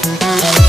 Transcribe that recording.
Thank